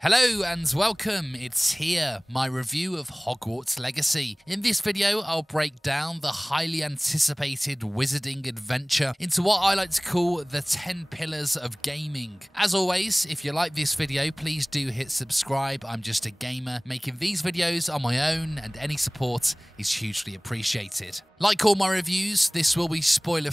Hello and welcome, it's here, my review of Hogwarts Legacy. In this video, I'll break down the highly anticipated wizarding adventure into what I like to call the 10 pillars of gaming. As always, if you like this video, please do hit subscribe. I'm just a gamer making these videos on my own and any support is hugely appreciated. Like all my reviews, this will be spoiler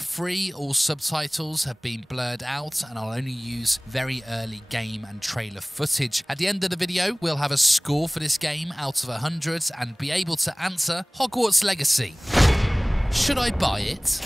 free, all subtitles have been blurred out and I'll only use very early game and trailer footage. At the end of the video, we'll have a score for this game out of 100 and be able to answer Hogwarts Legacy. Should I buy it?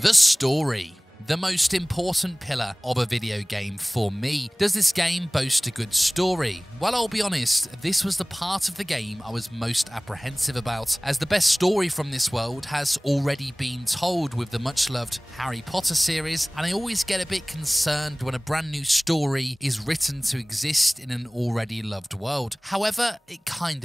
The story the most important pillar of a video game for me. Does this game boast a good story? Well, I'll be honest, this was the part of the game I was most apprehensive about, as the best story from this world has already been told with the much loved Harry Potter series, and I always get a bit concerned when a brand new story is written to exist in an already loved world. However, it kind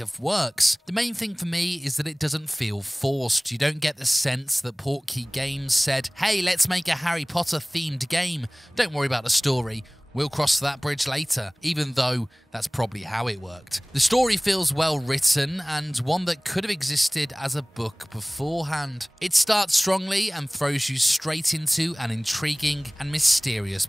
of works. The main thing for me is that it doesn't feel forced. You don't get the sense that Portkey Games said, hey, let's make a Harry Potter themed game. Don't worry about the story. We'll cross that bridge later, even though that's probably how it worked. The story feels well written and one that could have existed as a book beforehand. It starts strongly and throws you straight into an intriguing and mysterious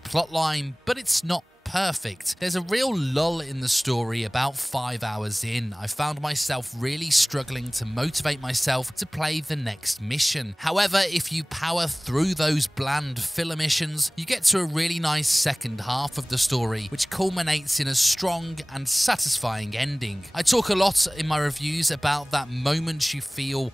plotline, but it's not perfect. There's a real lull in the story about five hours in. I found myself really struggling to motivate myself to play the next mission. However, if you power through those bland filler missions, you get to a really nice second half of the story, which culminates in a strong and satisfying ending. I talk a lot in my reviews about that moment you feel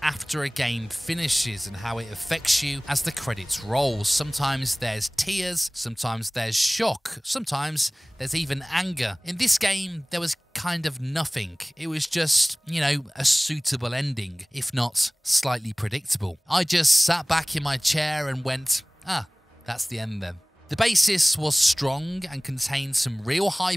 after a game finishes and how it affects you as the credits roll. Sometimes there's tears, sometimes there's shock, sometimes there's even anger. In this game, there was kind of nothing. It was just, you know, a suitable ending, if not slightly predictable. I just sat back in my chair and went, ah, that's the end then. The basis was strong and contained some real high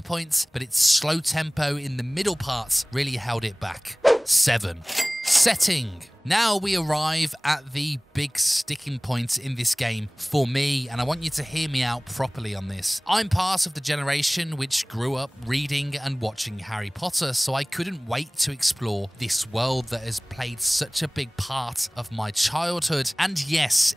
points, but its slow tempo in the middle parts really held it back. 7. Setting. Now we arrive at the big sticking point in this game for me, and I want you to hear me out properly on this. I'm part of the generation which grew up reading and watching Harry Potter, so I couldn't wait to explore this world that has played such a big part of my childhood. And yes,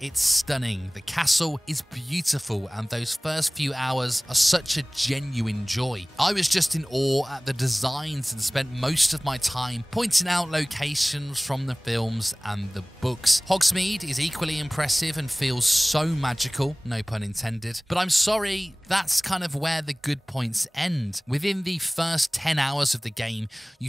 it's stunning. The castle is beautiful, and those first few hours are such a genuine joy. I was just in awe at the designs and spent most of my time pointing out locations from the film films and the books. Hogsmeade is equally impressive and feels so magical, no pun intended. But I'm sorry, that's kind of where the good points end. Within the first 10 hours of the game, you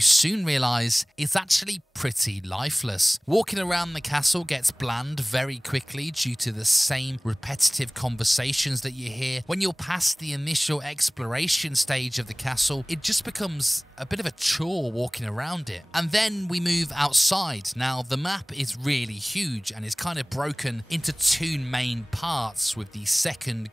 soon realise it's actually pretty lifeless. Walking around the castle gets bland very quickly due to the same repetitive conversations that you hear. When you're past the initial exploration stage of the castle, it just becomes a bit of a chore walking around it. And then we move outside. Now, the map is really huge and is kind of broken into two main parts, with the second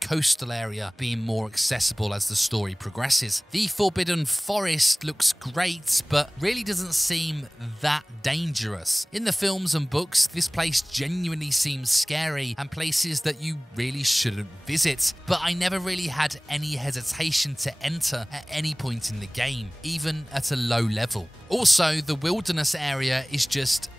coastal area being more accessible as the story progresses. The Forbidden Forest looks great, but really doesn't seem that dangerous. In the films and books, this place genuinely seems scary and places that you really shouldn't visit, but I never really had any hesitation to enter at any point in the game, even at a low level. Also, the wilderness area is just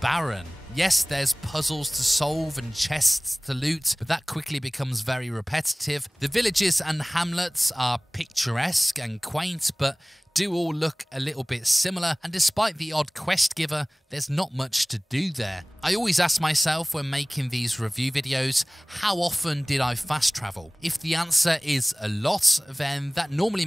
barren. Yes, there's puzzles to solve and chests to loot, but that quickly becomes very repetitive. The villages and hamlets are picturesque and quaint, but do all look a little bit similar, and despite the odd quest giver, there's not much to do there. I always ask myself when making these review videos, how often did I fast travel? If the answer is a lot, then that normally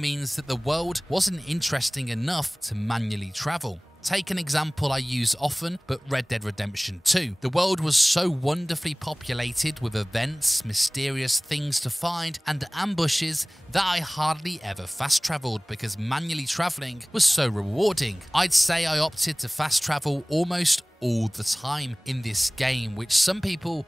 means that the world wasn't interesting enough to manually travel. Take an example I use often, but Red Dead Redemption 2. The world was so wonderfully populated with events, mysterious things to find, and ambushes that I hardly ever fast travelled because manually travelling was so rewarding. I'd say I opted to fast travel almost all the time in this game, which some people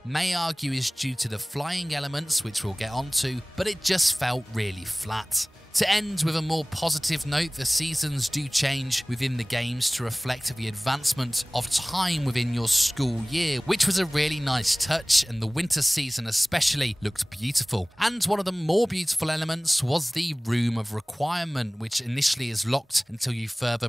may argue is due to the flying elements, which we'll get onto, but it just felt really flat. To end with a more positive note, the seasons do change within the games to reflect the advancement of time within your school year, which was a really nice touch, and the winter season especially looked beautiful. And one of the more beautiful elements was the Room of Requirement, which initially is locked until you further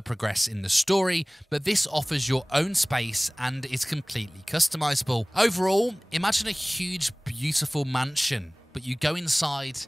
progress in the story, but this offers your own space and is completely customizable. Overall, imagine a huge, beautiful mansion, but you go inside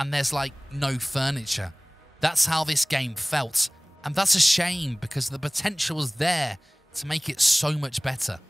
and there's like no furniture. That's how this game felt. And that's a shame because the potential was there to make it so much better.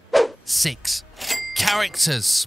6. Characters.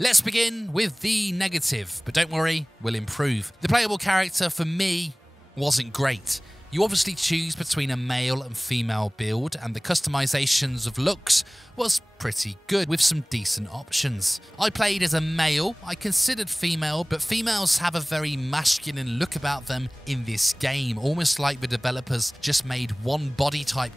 Let's begin with the negative, but don't worry, we'll improve. The playable character for me wasn't great. You obviously choose between a male and female build, and the customizations of looks was pretty good with some decent options. I played as a male, I considered female, but females have a very masculine look about them in this game, almost like the developers just made one body type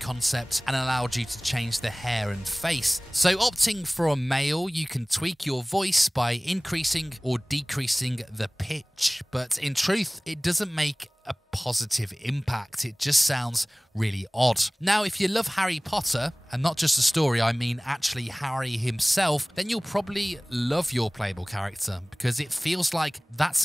concept and allowed you to change the hair and face. So opting for a male, you can tweak your voice by increasing or decreasing the pitch, but in truth, it doesn't make a positive impact. It just sounds really odd. Now, if you love Harry Potter, and not just the story, I mean actually Harry himself, then you'll probably love your playable character because it feels like that's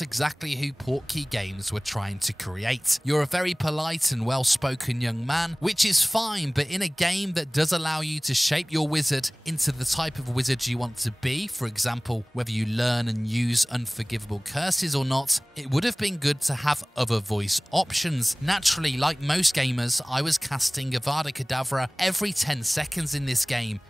exactly who Portkey Games were trying to create. You're a very polite and well-spoken young man, which is fine, but in a game that does allow you to shape your wizard into the type of wizard you want to be, for example, whether you learn and use unforgivable curses or not, it would have been good to have other voice options. Naturally, like most gamers, I was casting Avada Kedavra every 10 seconds in this game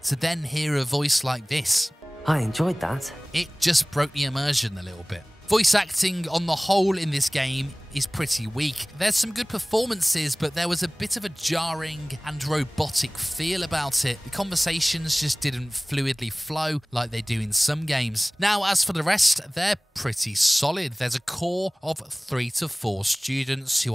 to then hear a voice like this. I enjoyed that. It just broke the immersion a little bit. Voice acting on the whole in this game is pretty weak. There's some good performances, but there was a bit of a jarring and robotic feel about it. The conversations just didn't fluidly flow like they do in some games. Now, as for the rest, they're pretty solid. There's a core of three to four students who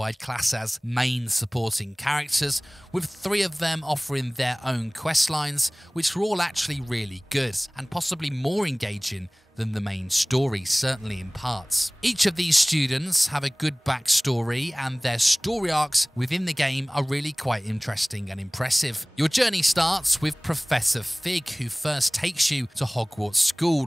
I'd class as main supporting characters, with three of them offering their own quest lines, which were all actually really good and possibly more engaging than the main story, certainly in parts. Each of these students have a good backstory, and their story arcs within the game are really quite interesting and impressive. Your journey starts with Professor Fig, who first takes you to Hogwarts School.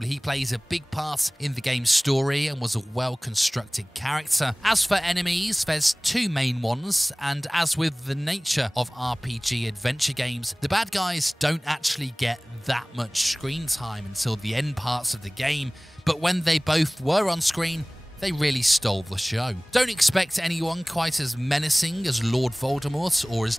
He plays a big part in the game's story and was a well constructed character. As for enemies, there's two main ones, and as with the nature of RPG adventure games, the bad guys don't actually get that much screen time until the end parts of the game, but when they both were on screen, they really stole the show. Don't expect anyone quite as menacing as Lord Voldemort or as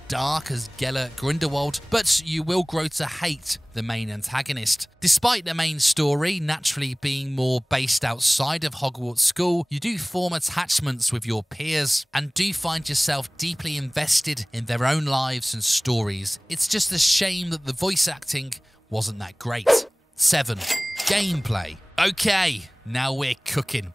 dark as Gellert Grindelwald, but you will grow to hate the main antagonist. Despite the main story naturally being more based outside of Hogwarts School, you do form attachments with your peers and do find yourself deeply invested in their own lives and stories. It's just a shame that the voice acting wasn't that great. 7. Gameplay. Okay, now we're cooking.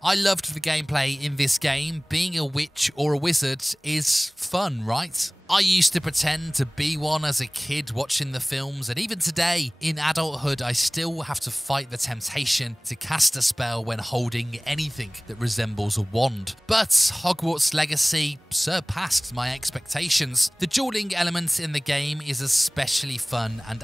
I loved the gameplay in this game. Being a witch or a wizard is fun, right? I used to pretend to be one as a kid watching the films, and even today, in adulthood, I still have to fight the temptation to cast a spell when holding anything that resembles a wand. But Hogwarts Legacy surpassed my expectations. The dueling element in the game is especially fun and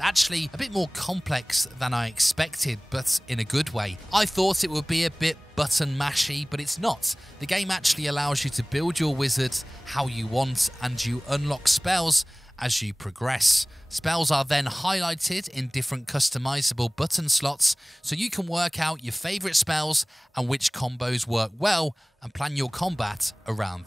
actually a bit more complex than I expected, but in a good way. I thought it would be a bit button mashy, but it's not. The game actually allows you to build your wizard how you want and you unlock spells as you progress. Spells are then highlighted in different customizable button slots so you can work out your favorite spells and which combos work well and plan your combat around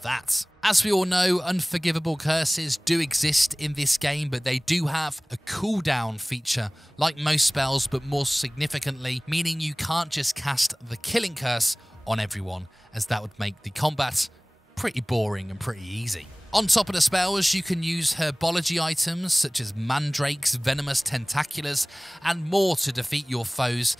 that. As we all know, unforgivable curses do exist in this game, but they do have a cooldown feature, like most spells, but more significantly, meaning you can't just cast the killing curse on everyone, as that would make the combat pretty boring and pretty easy. On top of the spells, you can use herbology items such as mandrakes, venomous tentaculars, and more to defeat your foes,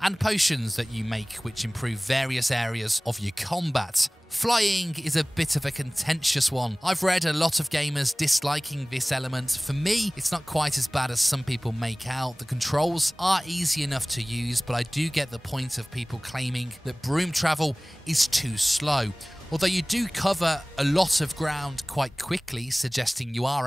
and potions that you make which improve various areas of your combat. Flying is a bit of a contentious one. I've read a lot of gamers disliking this element. For me, it's not quite as bad as some people make out. The controls are easy enough to use, but I do get the point of people claiming that broom travel is too slow. Although you do cover a lot of ground quite quickly, suggesting you are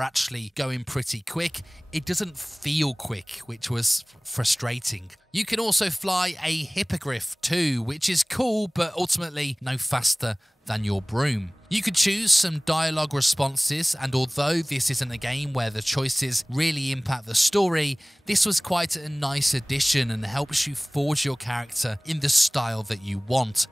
actually going pretty quick, it doesn't feel quick, which was frustrating. You can also fly a hippogriff too, which is cool, but ultimately no faster than your broom. You could choose some dialogue responses, and although this isn't a game where the choices really impact the story, this was quite a nice addition and helps you forge your character in the style that you want.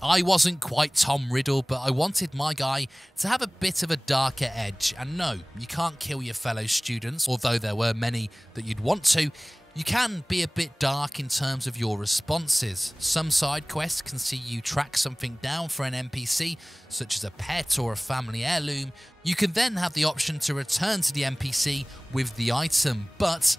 I wasn't quite Tom Riddle, but I wanted my guy to have a bit of a darker edge. And no, you can't kill your fellow students, although there were many that you'd want to. You can be a bit dark in terms of your responses. Some side quests can see you track something down for an NPC, such as a pet or a family heirloom. You can then have the option to return to the NPC with the item, but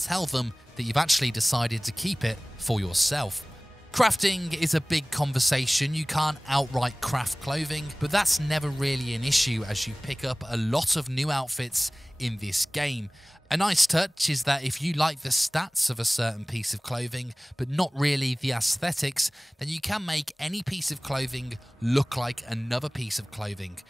tell them that you've actually decided to keep it for yourself. Crafting is a big conversation. You can't outright craft clothing, but that's never really an issue as you pick up a lot of new outfits in this game. A nice touch is that if you like the stats of a certain piece of clothing, but not really the aesthetics, then you can make any piece of clothing look like another piece of clothing.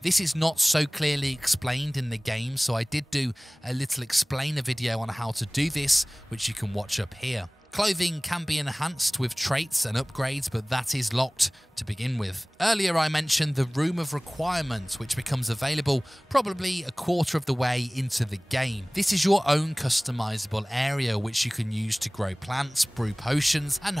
This is not so clearly explained in the game, so I did do a little explainer video on how to do this, which you can watch up here. Clothing can be enhanced with traits and upgrades, but that is locked to begin with. Earlier I mentioned the Room of Requirements, which becomes available probably a quarter of the way into the game. This is your own customizable area which you can use to grow plants, brew potions, and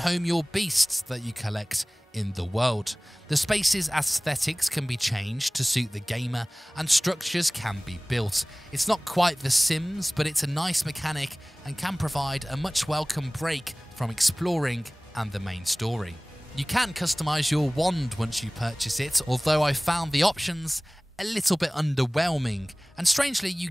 home your beasts that you collect in the world. The space's aesthetics can be changed to suit the gamer, and structures can be built. It's not quite The Sims, but it's a nice mechanic and can provide a much welcome break from exploring and the main story. You can customize your wand once you purchase it, although I found the options a little bit underwhelming. And strangely, you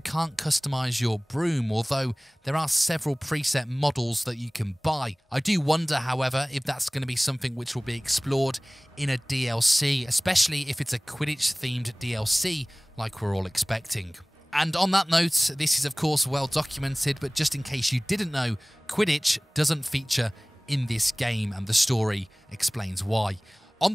can't customize your broom, although there are several preset models that you can buy. I do wonder, however, if that's going to be something which will be explored in a DLC, especially if it's a Quidditch themed DLC like we're all expecting. And on that note, this is of course well documented, but just in case you didn't know, Quidditch doesn't feature in this game, and the story explains why. On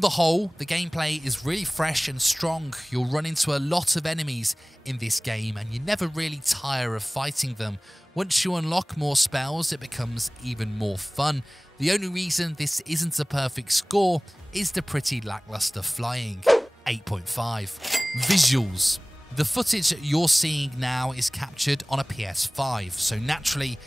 the whole, the gameplay is really fresh and strong. You'll run into a lot of enemies in this game and you never really tire of fighting them. Once you unlock more spells, it becomes even more fun. The only reason this isn't a perfect score is the pretty lackluster flying. 8.5. Visuals. The footage you're seeing now is captured on a PS5, so naturally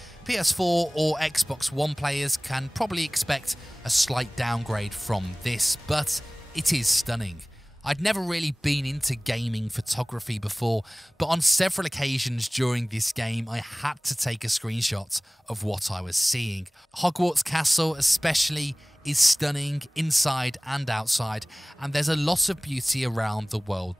PS4 or Xbox One players can probably expect a slight downgrade from this, but it is stunning. I'd never really been into gaming photography before, but on several occasions during this game, I had to take a screenshot of what I was seeing. Hogwarts Castle, especially, is stunning inside and outside, and there's a lot of beauty around the world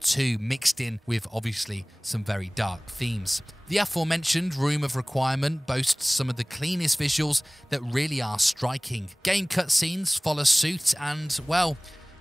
too, mixed in with obviously some very dark themes. The aforementioned Room of Requirement boasts some of the cleanest visuals that really are striking. Game cutscenes follow suit, and well,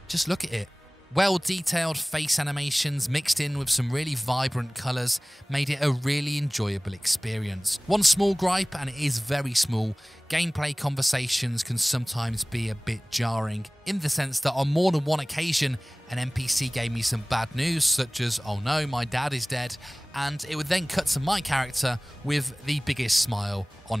just look at it. Well detailed face animations mixed in with some really vibrant colours made it a really enjoyable experience. One small gripe, and it is very small, gameplay conversations can sometimes be a bit jarring, in the sense that on more than one occasion, an NPC gave me some bad news, such as, oh no, my dad is dead, and it would then cut to my character with the biggest smile on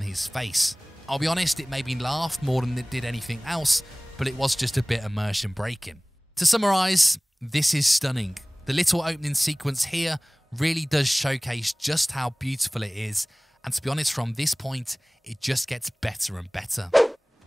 his face. I'll be honest, it made me laugh more than it did anything else, but it was just a bit immersion breaking. To summarise, this is stunning. The little opening sequence here really does showcase just how beautiful it is, and to be honest, from this point, it just gets better and better.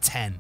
10.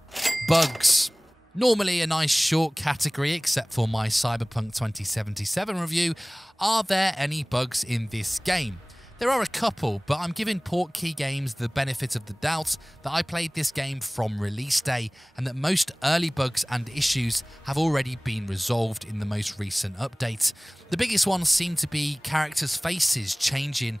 Bugs. Normally a nice short category, except for my Cyberpunk 2077 review. Are there any bugs in this game? There are a couple, but I'm giving Portkey Games the benefit of the doubt that I played this game from release day and that most early bugs and issues have already been resolved in the most recent updates. The biggest ones seem to be characters' faces changing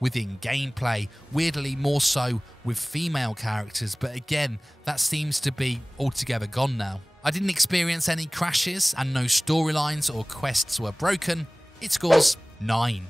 within gameplay, weirdly more so with female characters, but again, that seems to be altogether gone now. I didn't experience any crashes and no storylines or quests were broken. It scores 9.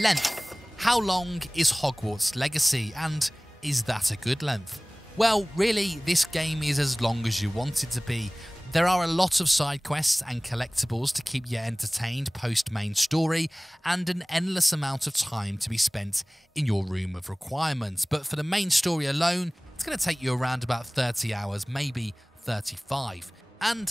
Length. How long is Hogwarts Legacy and is that a good length? Well, really, this game is as long as you want it to be. There are a lot of side quests and collectibles to keep you entertained post main story, and an endless amount of time to be spent in your room of requirements. But for the main story alone, it's going to take you around about 30 hours, maybe 35. And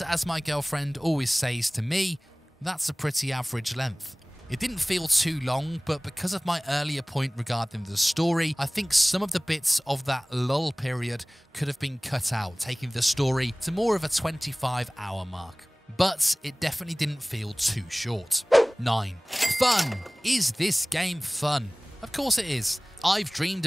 as my girlfriend always says to me, that's a pretty average length. It didn't feel too long, but because of my earlier point regarding the story, I think some of the bits of that lull period could have been cut out, taking the story to more of a 25 hour mark. But it definitely didn't feel too short. 9. Fun! Is this game fun? Of course it is. I've dreamed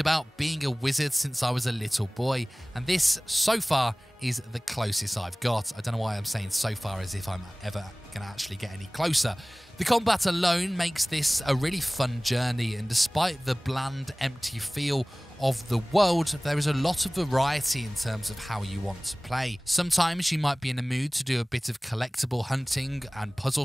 about being a wizard since I was a little boy, and this, so far, is the closest I've got. I don't know why I'm saying so far as if I'm ever going to actually get any closer. The combat alone makes this a really fun journey, and despite the bland, empty feel of the world, there is a lot of variety in terms of how you want to play. Sometimes you might be in a mood to do a bit of collectible hunting and puzzle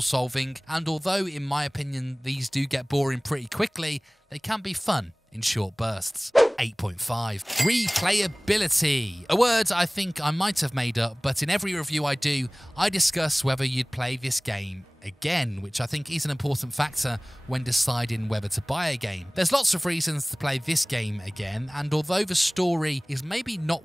solving, and although, in my opinion, these do get boring pretty quickly, they can be fun in short bursts. 8.5. Replayability. A word I think I might have made up, but in every review I do, I discuss whether you'd play this game again, which I think is an important factor when deciding whether to buy a game. There's lots of reasons to play this game again, and although the story is maybe not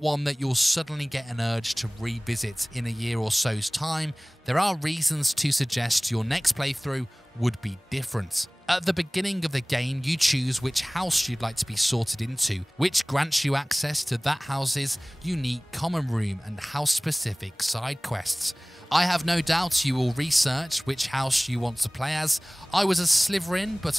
one that you'll suddenly get an urge to revisit in a year or so's time, there are reasons to suggest your next playthrough would be different. At the beginning of the game, you choose which house you'd like to be sorted into, which grants you access to that house's unique common room and house-specific side quests. I have no doubt you will research which house you want to play as. I was a Slytherin, but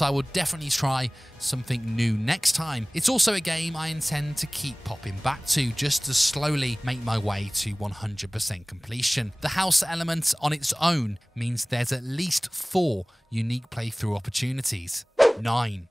I will definitely try something new next time. It's also a game I intend to keep popping back to just to slowly make my way to 100% completion. The house element on its own means there's at least four unique playthrough opportunities. 9.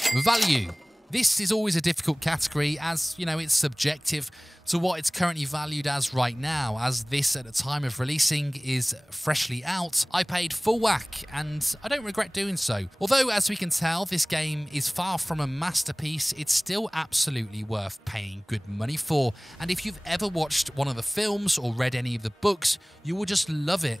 Value. This is always a difficult category as, you know, it's subjective to what it's currently valued as right now, as this at the time of releasing is freshly out. I paid full whack and I don't regret doing so. Although, as we can tell, this game is far from a masterpiece, it's still absolutely worth paying good money for. And if you've ever watched one of the films or read any of the books, you will just love it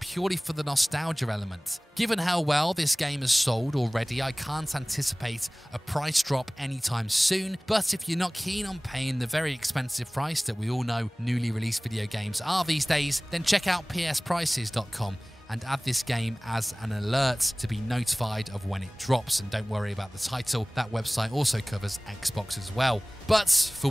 purely for the nostalgia element. Given how well this game has sold already, I can't anticipate a price drop anytime soon, but if you're not keen on paying the very expensive price that we all know newly released video games are these days, then check out psprices.com and add this game as an alert to be notified of when it drops. And don't worry about the title, that website also covers Xbox as well. But for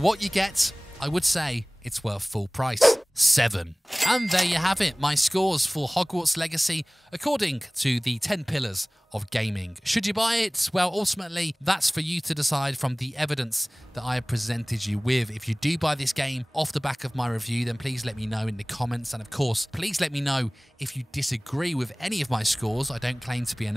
what you get, I would say it's worth full price. 7. And there you have it, my scores for Hogwarts Legacy according to the 10 pillars of gaming. Should you buy it? Well, ultimately, that's for you to decide from the evidence that I have presented you with. If you do buy this game off the back of my review, then please let me know in the comments. And of course, please let me know if you disagree with any of my scores. I don't claim to be an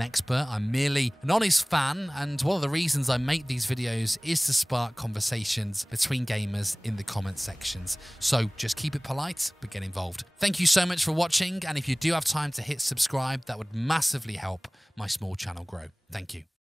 expert. I'm merely an honest fan. And one of the reasons I make these videos is to spark conversations between gamers in the comment sections. So just keep it polite, but get involved. Thank you so much for watching. And if you do have time to hit subscribe, that would massively help my small channel grow. Thank you.